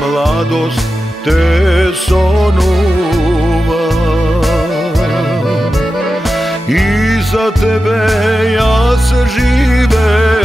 mladost te sonuva I za tebe ja se žive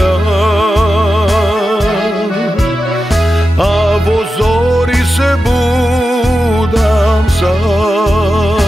A vozori se budam sam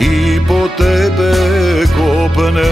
I po tebe kopne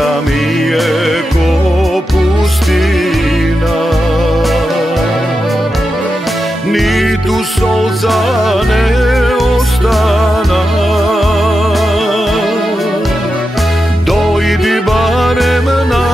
Duša mi je ko pustina. Ni tu solza ne ostana. Dojdi barem na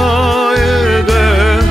jedan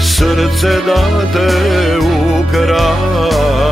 Srce da te ukrade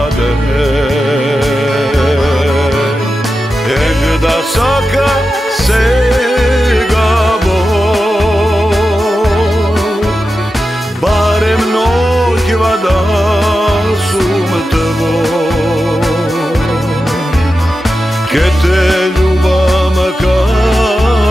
Că te iubeam ca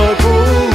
acum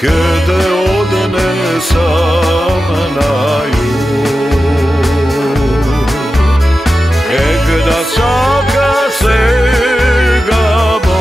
Că te odnesam n-ai E că da saca se gabo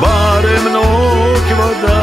Barem noc vada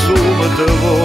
sub tăvor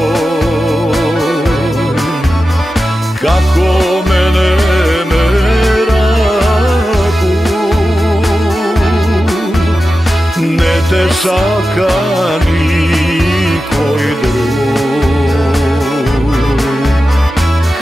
Saka nikoj drug.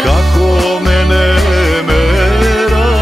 Kako mene meraku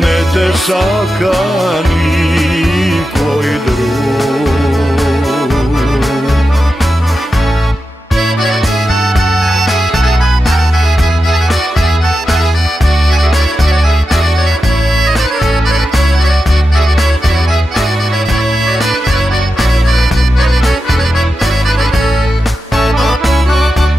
Ne te saka nikoj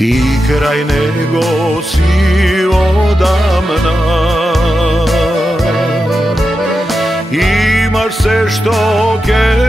Ти крај него си одамна. Имаш се што ќе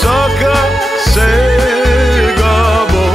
saka sega bo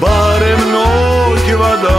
Barem noćva da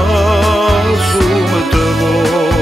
sum tvoj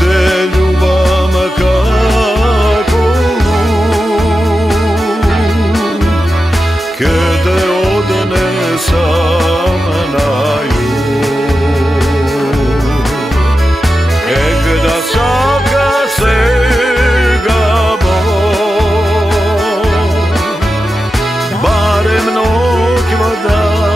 te kako te odnesam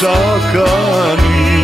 找个你。